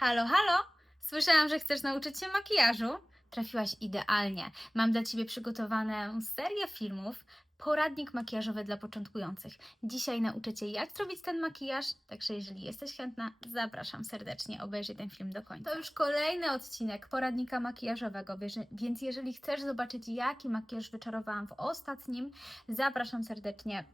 Halo, halo! Słyszałam, że chcesz nauczyć się makijażu. Trafiłaś idealnie. Mam dla Ciebie przygotowaną serię filmów, poradnik makijażowy dla początkujących. Dzisiaj nauczę Cię, jak zrobić ten makijaż, także jeżeli jesteś chętna, zapraszam serdecznie, obejrzyj ten film do końca. To już kolejny odcinek poradnika makijażowego, więc jeżeli chcesz zobaczyć, jaki makijaż wyczarowałam w ostatnim, zapraszam serdecznie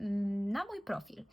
mm, na mój profil.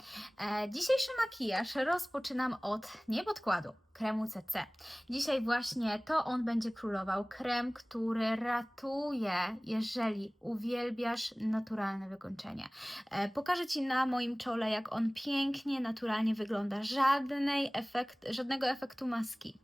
E, dzisiejszy makijaż rozpoczynam od niepodkładu, kremu CC. Dzisiaj właśnie to on będzie królował. Krem, który ratuje, jeżeli uwielbiasz naturalne wykończenie. E, pokażę Ci na moim czole, jak on pięknie, naturalnie wygląda. Żadnej efekt, żadnego efektu maski.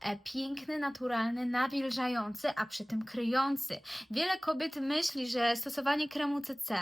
E, piękny, naturalny, nawilżający, a przy tym kryjący. Wiele kobiet myśli, że stosowanie kremu CC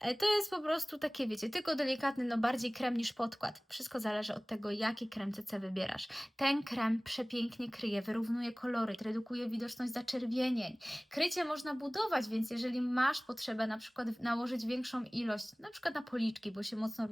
e, to jest po prostu takie, wiecie, tylko delikatny, no bardziej krem niż podkład. Wszystko zależy od tego, jaki krem CC wybierasz. Ten krem przepięknie kryje, wyrównuje koloryt, redukuje widoczność zaczerwienień. Krycie można budować, więc jeżeli masz potrzebę na przykład nałożyć większą ilość, na przykład na policzki, bo się mocno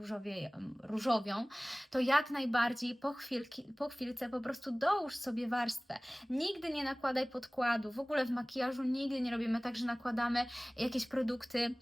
różowią, to jak najbardziej po, chwilki, po chwilce po prostu dołóż sobie warstwę. Nigdy nie nakładaj podkładu. W ogóle w makijażu nigdy nie robimy tak, że nakładamy jakieś produkty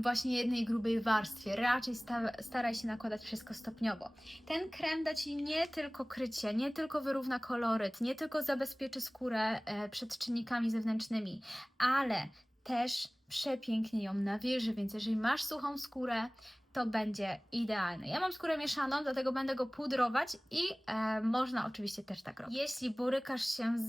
właśnie jednej grubej warstwie. Raczej sta, staraj się nakładać wszystko stopniowo. Ten krem da Ci nie tylko krycie, nie tylko wyrówna koloryt, nie tylko zabezpieczy skórę e, przed czynnikami zewnętrznymi, ale też przepięknie ją nawilży, więc jeżeli masz suchą skórę, to będzie idealny. Ja mam skórę mieszaną, dlatego będę go pudrować i e, można oczywiście też tak robić. Jeśli borykasz się z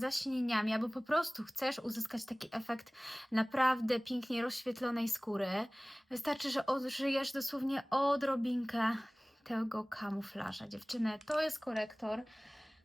zaśnieniami albo po prostu chcesz uzyskać taki efekt naprawdę pięknie rozświetlonej skóry, wystarczy, że odżyjesz dosłownie odrobinkę tego kamuflaża. Dziewczyny, to jest korektor,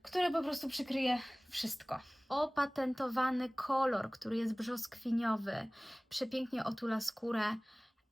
który po prostu przykryje wszystko. Opatentowany kolor, który jest brzoskwiniowy, przepięknie otula skórę,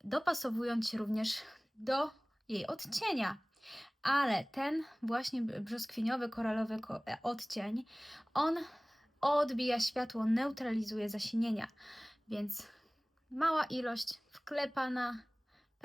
dopasowując się również do jej odcienia. Ale ten właśnie brzoskwiniowy, koralowy ko- odcień, on odbija światło, neutralizuje zasinienia. Więc mała ilość wklepana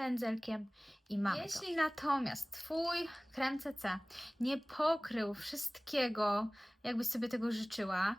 pędzelkiem i mamy Jeśli natomiast Twój krem CC nie pokrył wszystkiego, jakbyś sobie tego życzyła,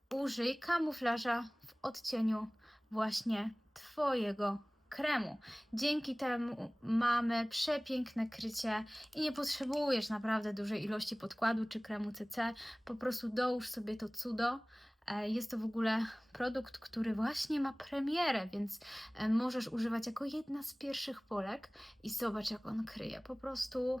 użyj kamuflaża w odcieniu właśnie Twojego kremu. Dzięki temu mamy przepiękne krycie i nie potrzebujesz naprawdę dużej ilości podkładu czy kremu CC. Po prostu dołóż sobie to cudo. E, Jest to w ogóle produkt, który właśnie ma premierę, więc e, możesz używać jako jedna z pierwszych Polek i zobacz, jak on kryje. Po prostu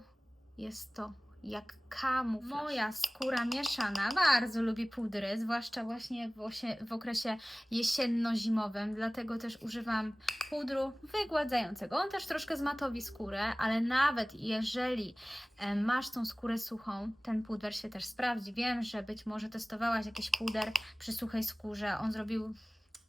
jest to jak kamuflaż. Moja skóra mieszana bardzo lubi pudry, zwłaszcza właśnie w, osie, w okresie jesienno-zimowym, dlatego też używam pudru wygładzającego. On też troszkę zmatowi skórę, ale nawet jeżeli e, masz tą skórę suchą, ten puder się też sprawdzi. Wiem, że być może testowałaś jakiś puder przy suchej skórze, on zrobił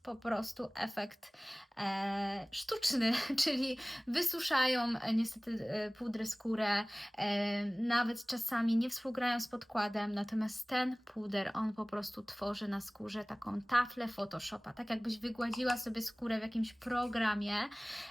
po prostu efekt e, sztuczny, czyli wysuszają e, niestety e, pudry skórę, e, nawet czasami nie współgrają z podkładem, natomiast ten puder, on po prostu tworzy na skórze taką taflę Photoshopa, tak jakbyś wygładziła sobie skórę w jakimś programie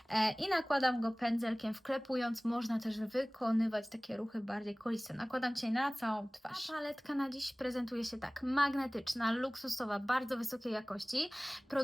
e, i nakładam go pędzelkiem, wklepując, można też wykonywać takie ruchy bardziej koliste. Nakładam Cię na całą twarz. Ta paletka na dziś prezentuje się tak, magnetyczna, luksusowa, bardzo wysokiej jakości,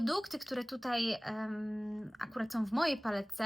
produkty, które tutaj em, akurat są w mojej paletce,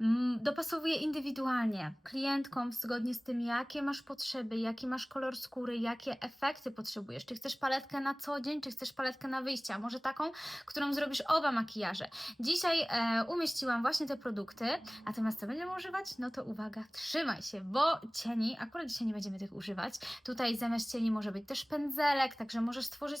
mm, dopasowuję indywidualnie klientkom zgodnie z tym, jakie masz potrzeby, jaki masz kolor skóry, jakie efekty potrzebujesz. Czy chcesz paletkę na co dzień, czy chcesz paletkę na wyjście, może taką, którą zrobisz oba makijaże. Dzisiaj e, umieściłam właśnie te produkty, natomiast co będziemy używać? No to uwaga, trzymaj się, bo cieni, akurat dzisiaj nie będziemy tych używać. Tutaj zamiast cieni może być też pędzelek, także możesz stworzyć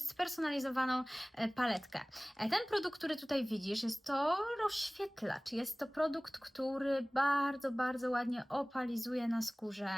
spersonalizowaną e, paletkę. E, Ten produkt, który tutaj widzisz, jest to rozświetlacz. Jest to produkt, który bardzo, bardzo ładnie opalizuje na skórze.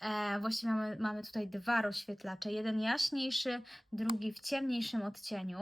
E, właściwie mamy, mamy tutaj dwa rozświetlacze. Jeden jaśniejszy, drugi w ciemniejszym odcieniu.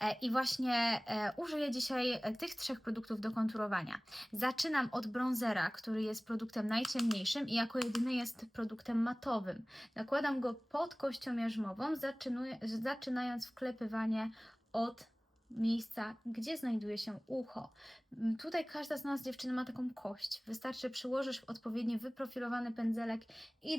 E, I właśnie e, użyję dzisiaj e, tych trzech produktów do konturowania. Zaczynam od bronzera, który jest produktem najciemniejszym i jako jedyny jest produktem matowym. Nakładam go pod kością jarzmową, zaczynuję, zaczynając wklepywanie od miejsca, gdzie znajduje się ucho. Mm, Tutaj każda z nas dziewczyny ma taką kość. Wystarczy, przyłożysz odpowiednio wyprofilowany pędzelek i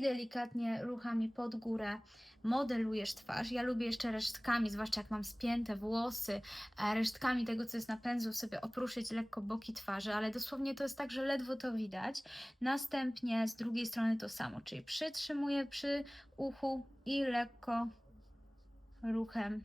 delikatnie ruchami pod górę modelujesz twarz. Ja lubię jeszcze resztkami, zwłaszcza jak mam spięte włosy, e, resztkami tego, co jest na pędzlu, sobie opruszyć lekko boki twarzy, ale dosłownie to jest tak, że ledwo to widać. Następnie z drugiej strony to samo, czyli przytrzymuję przy uchu i lekko ruchem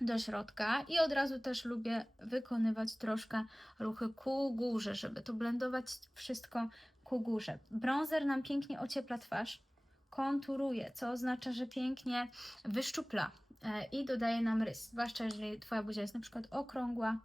do środka i od razu też lubię wykonywać troszkę ruchy ku górze, żeby to blendować wszystko ku górze. Bronzer nam pięknie ociepla twarz, konturuje, co oznacza, że pięknie wyszczupla e, i dodaje nam rys, zwłaszcza jeżeli Twoja buzia jest na przykład okrągła,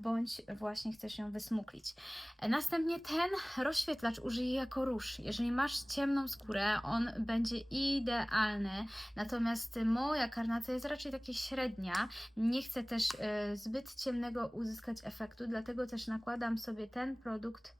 bądź właśnie chcesz ją wysmuklić. E, Następnie ten rozświetlacz użyję jako róż. Jeżeli masz ciemną skórę, on będzie idealny. Natomiast moja karnacja jest raczej taka średnia. Nie chcę też e, zbyt ciemnego uzyskać efektu, dlatego też nakładam sobie ten produkt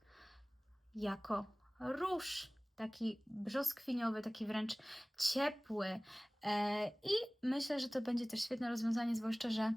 jako róż. Taki brzoskwiniowy, taki wręcz ciepły. E, I myślę, że to będzie też świetne rozwiązanie, zwłaszcza, że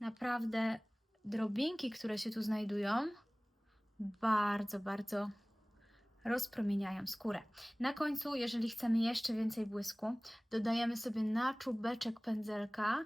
naprawdę drobinki, które się tu znajdują, bardzo, bardzo rozpromieniają skórę. Na końcu, jeżeli chcemy jeszcze więcej błysku, dodajemy sobie na czubeczek pędzelka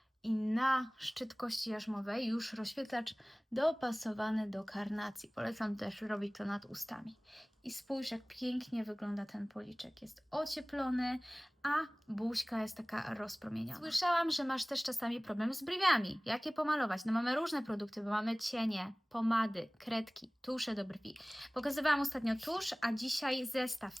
i na szczyt kości jarzmowej już rozświetlacz dopasowany do karnacji. Polecam też robić to nad ustami. I spójrz, jak pięknie wygląda ten policzek. Jest ocieplony, a buźka jest taka rozpromieniona. Słyszałam, że masz też czasami problem z brwiami. Jak je pomalować? No mamy różne produkty, bo mamy cienie, pomady, kredki, tusze do brwi. Pokazywałam ostatnio tusz, a dzisiaj zestaw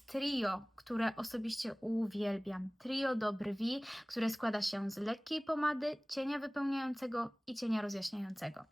trio, które osobiście uwielbiam. Trio do brwi, które składa się z lekkiej pomady, cienia wypełniającego i cienia rozjaśniającego.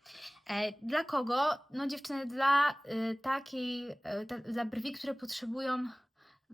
E, dla kogo? No dziewczyny, dla y, takiej, y, ta, dla brwi, które potrzebują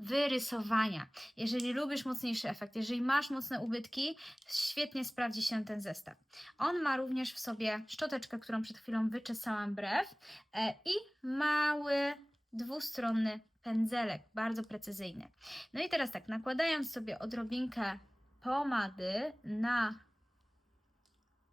wyrysowania. Jeżeli lubisz mocniejszy efekt, jeżeli masz mocne ubytki, świetnie sprawdzi się ten zestaw. On ma również w sobie szczoteczkę, którą przed chwilą wyczesałam brew e, i mały dwustronny pędzelek, bardzo precyzyjny. No i teraz tak, nakładając sobie odrobinkę pomady na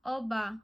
oba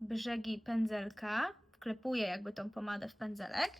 brzegi pędzelka, wklepuję jakby tą pomadę w pędzelek,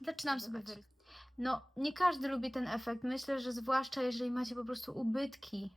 zaczynam sobie wyrysować. No, nie każdy lubi ten efekt. Myślę, że zwłaszcza jeżeli macie po prostu ubytki,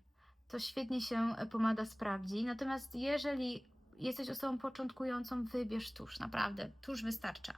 to świetnie się e, pomada sprawdzi. Natomiast jeżeli jesteś osobą początkującą, wybierz tusz, naprawdę, tusz wystarcza.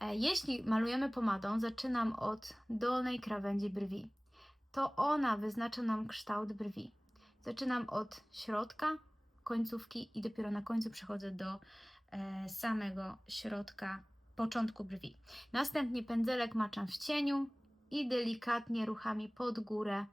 E, Jeśli malujemy pomadą, zaczynam od dolnej krawędzi brwi. To ona wyznacza nam kształt brwi. Zaczynam od środka, końcówki i dopiero na końcu przechodzę do e, samego środka, początku brwi. Następnie pędzelek maczam w cieniu i delikatnie ruchami pod górę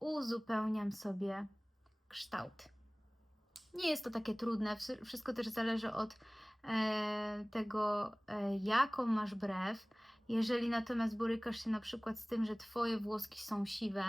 uzupełniam sobie kształt. Nie jest to takie trudne, wszy- wszystko też zależy od e, tego, e, jaką masz brew. Jeżeli natomiast borykasz się na przykład z tym, że Twoje włoski są siwe,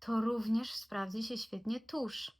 to również sprawdzi się świetnie tusz.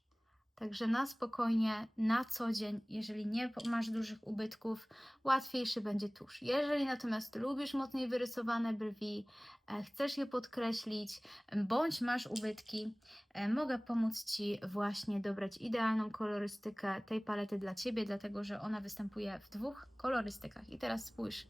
Także na spokojnie, na co dzień, jeżeli nie masz dużych ubytków, łatwiejszy będzie tusz. Jeżeli natomiast lubisz mocniej wyrysowane brwi, e, chcesz je podkreślić, bądź masz ubytki, e, mogę pomóc Ci właśnie dobrać idealną kolorystykę tej palety dla Ciebie, dlatego że ona występuje w dwóch kolorystykach. I teraz spójrz,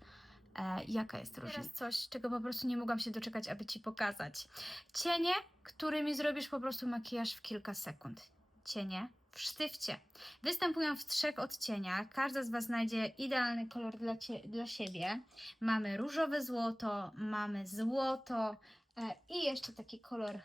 e, jaka jest różnica. Teraz coś, czego po prostu nie mogłam się doczekać, aby Ci pokazać. Cienie, którymi zrobisz po prostu makijaż w kilka sekund. Cienie w sztywcie. Występują w trzech odcieniach. Każda z Was znajdzie idealny kolor dla, cie, dla siebie. Mamy różowe złoto, mamy złoto e, i jeszcze taki kolor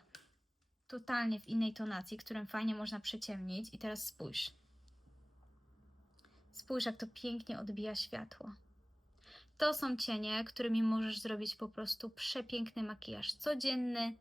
totalnie w innej tonacji, którym fajnie można przyciemnić. I teraz spójrz. Spójrz, jak to pięknie odbija światło. To są cienie, którymi możesz zrobić po prostu przepiękny makijaż codzienny,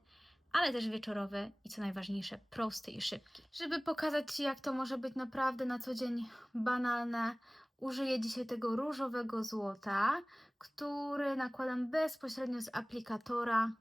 ale też wieczorowy i co najważniejsze, prosty i szybki. Żeby pokazać Ci, jak to może być naprawdę na co dzień banalne, użyję dzisiaj tego różowego złota, który nakładam bezpośrednio z aplikatora,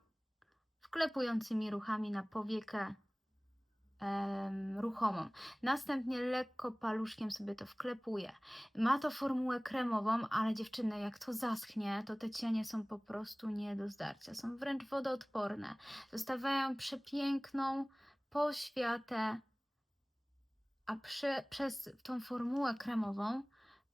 wklepującymi ruchami na powiekę ruchomą. Następnie lekko paluszkiem sobie to wklepuję. Ma to formułę kremową, ale dziewczyny, jak to zaschnie, to te cienie są po prostu nie do zdarcia. Są wręcz wodoodporne. Zostawiają przepiękną poświatę, a prze, przez tą formułę kremową,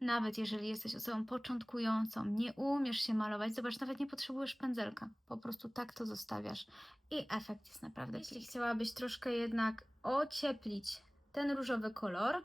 nawet jeżeli jesteś osobą początkującą, nie umiesz się malować, zobacz, nawet nie potrzebujesz pędzelka, po prostu tak to zostawiasz i efekt jest naprawdę Jeśli chciałabyś troszkę jednak ocieplić ten różowy kolor,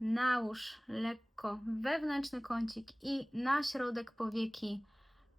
nałóż lekko wewnętrzny kącik i na środek powieki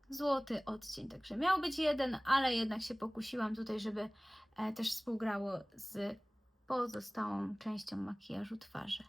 złoty odcień. Także miał być jeden, ale jednak się pokusiłam tutaj, żeby e, też współgrało z pozostałą częścią makijażu twarzy.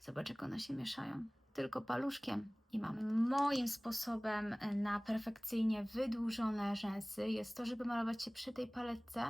Zobacz, jak one się mieszają. Tylko paluszkiem i mamy. Moim sposobem e, na perfekcyjnie wydłużone rzęsy jest to, żeby malować się przy tej paletce,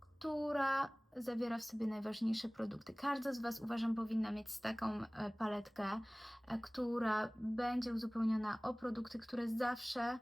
która zawiera w sobie najważniejsze produkty. Każda z Was uważam powinna mieć taką e, paletkę, e, która będzie uzupełniona o produkty, które zawsze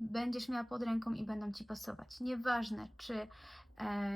będziesz miała pod ręką i będą Ci pasować. Nieważne, czy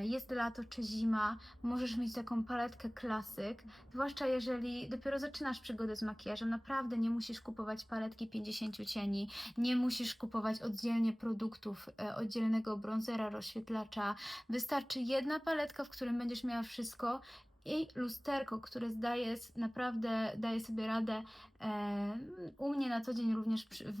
jest lato, czy zima, możesz mieć taką paletkę klasyk, zwłaszcza jeżeli dopiero zaczynasz przygodę z makijażem. Naprawdę nie musisz kupować paletki 50 cieni, nie musisz kupować oddzielnie produktów, e, oddzielnego bronzera, rozświetlacza. Wystarczy jedna paletka, w którym będziesz miała wszystko i lusterko, które zdaje, naprawdę daje sobie radę e, u mnie na co dzień również przy, w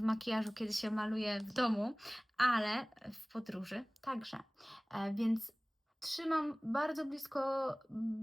makijażu, kiedy się maluję w domu, ale w podróży także. E, więc trzymam bardzo blisko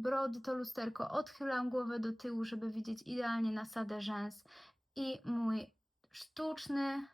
brody to lusterko, odchylam głowę do tyłu, żeby widzieć idealnie nasadę rzęs i mój sztuczny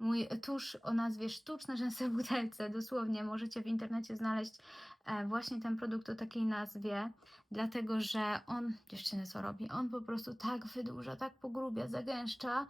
mój tusz o nazwie Sztuczne rzęsy w butelce. Dosłownie możecie w internecie znaleźć właśnie ten produkt o takiej nazwie, dlatego że on, dziewczyny co robi, on po prostu tak wydłuża, tak pogrubia, zagęszcza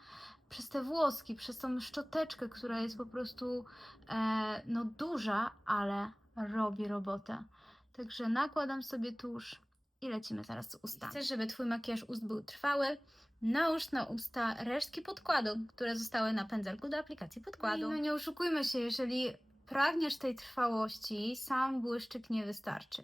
przez te włoski, przez tą szczoteczkę, która jest po prostu e, no duża, ale robi robotę. Także nakładam sobie tusz i lecimy zaraz z ustami. Chcesz, żeby Twój makijaż ust był trwały? Nałóż na usta resztki podkładu, które zostały na pędzelku do aplikacji podkładu. No nie oszukujmy się, jeżeli pragniesz tej trwałości, sam błyszczyk nie wystarczy.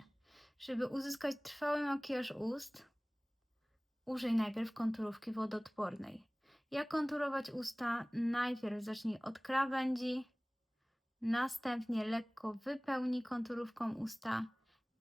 Żeby uzyskać trwały makijaż ust, użyj najpierw konturówki wodoodpornej. Jak konturować usta? Najpierw zacznij od krawędzi, następnie lekko wypełnij konturówką usta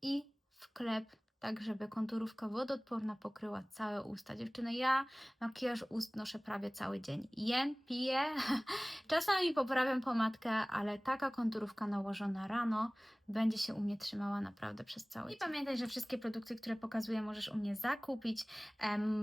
i wklep tak, żeby konturówka wodoodporna pokryła całe usta. Dziewczyny, ja makijaż ust noszę prawie cały dzień. Jem, piję, czasami poprawiam pomadkę, ale taka konturówka nałożona rano będzie się u mnie trzymała naprawdę przez cały dzień. I pamiętaj, że wszystkie produkty, które pokazuję, możesz u mnie zakupić.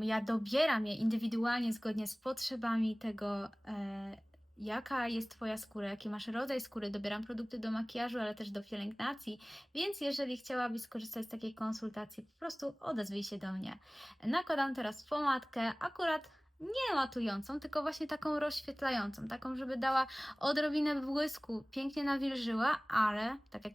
Ja dobieram je indywidualnie, zgodnie z potrzebami tego, e, jaka jest Twoja skóra, jaki masz rodzaj skóry. Dobieram produkty do makijażu, ale też do pielęgnacji, więc jeżeli chciałabyś skorzystać z takiej konsultacji, po prostu odezwij się do mnie. Nakładam teraz pomadkę, akurat nie matującą, tylko właśnie taką rozświetlającą, taką, żeby dała odrobinę błysku, pięknie nawilżyła, ale tak jak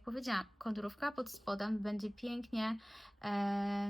powiedziałam, konturówka pod spodem będzie pięknie e,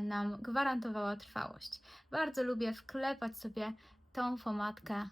nam gwarantowała trwałość. Bardzo lubię wklepać sobie tą pomadkę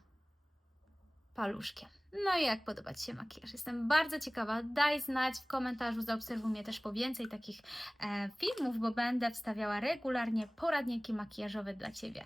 paluszkiem. No i jak podoba Ci się makijaż? Jestem bardzo ciekawa. Daj znać w komentarzu, zaobserwuj mnie też po więcej takich e, filmów, bo będę wstawiała regularnie poradniki makijażowe dla Ciebie.